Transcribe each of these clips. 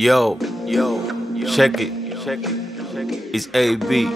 Yo, yo, check it. It's AB.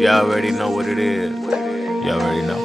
You already know what it is. You already know.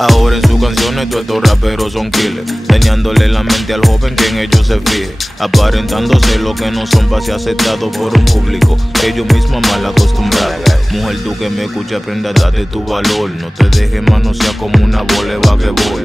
Ahora en sus canciones todos estos raperos son killers Dañándole la mente al joven que en ellos se fije Aparentándose lo que no son para ser aceptados por un público Que ellos mismos mal acostumbrados Mujer tú que me escucha aprenda date tu valor No te dejes sea como una bola que voy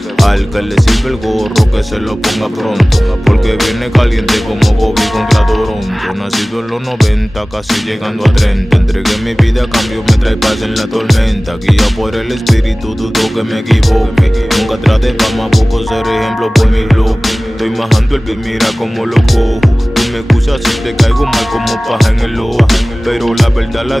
Al que le sirve el gorro que se lo ponga pronto. Porque viene caliente como Bobby contra Toronto. Nacido en los 90 casi llegando a 30 Entregué mi vida a cambio me trae paz en la tormenta. Guía por el espíritu dudo que me Nunca trate fama, poco ser ejemplo por mi blog. Estoy majando el beat, mira como lo cojo. Me excusas si te caigo mal como paja en el ojo. Pero la verdad la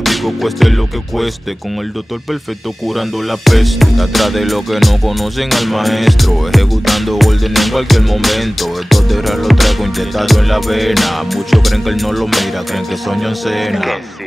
digo, cueste lo que cueste. Con el doctor perfecto curando la peste. Atrás de lo que no conocen al maestro. Ejecutando orden en cualquier momento. Esto de lo traigo inyectado en la vena. Muchos creen que él no lo mira, creen que soñó en cena.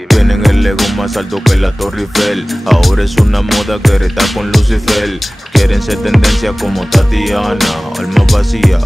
Tienen el ego más alto que la Torre Eiffel. Ahora es una moda que está con Lucifer. Quieren ser tendencia como Tatiana, alma vacía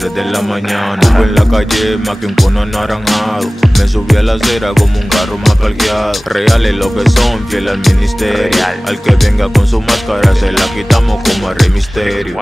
3 de la mañana. Estuve en la calle más que un cono anaranjado. Me subí a la acera como un carro más parqueado. Reales lo que son, fiel al ministerio. Al que venga con su máscara se la quitamos como a Rey Misterio.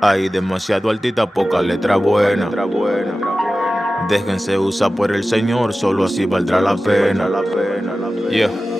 Hay demasiado altita, poca letra buena. Déjense usar por el Señor, solo así valdrá la pena. Yeah.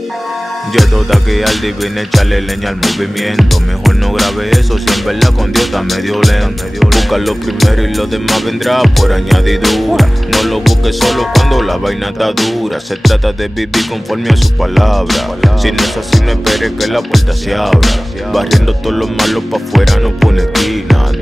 Yo toda que al divino echarle leña al movimiento. Mejor no grabe eso si en verdad con Dios está medio lento. Busca lo primero y lo demás vendrá por añadidura. No lo busques solo cuando la vaina está dura. Se trata de vivir conforme a su palabra. Si no es así, no esperes que la puerta se abra. Barriendo todos los malos pa' afuera, no pone esquina.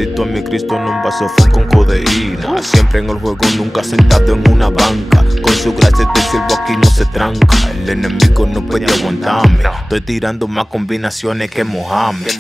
Mi Cristo en un vaso fue con codeína. Siempre en el juego, nunca sentado en una banca. Con su gracia te sirvo aquí, no se tranca. El enemigo no puede aguantar. Estoy tirando más combinaciones que Mohamed.